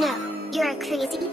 No, you're crazy.